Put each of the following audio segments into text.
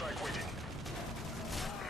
strike waiting.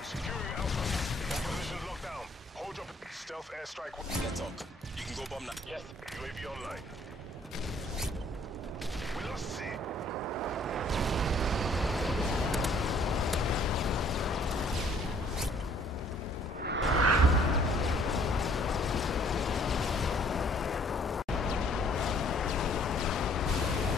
Securing Alpha. All locked down. Hold up. Stealth airstrike. Let's talk. You can go bomb now. Yes. UAV on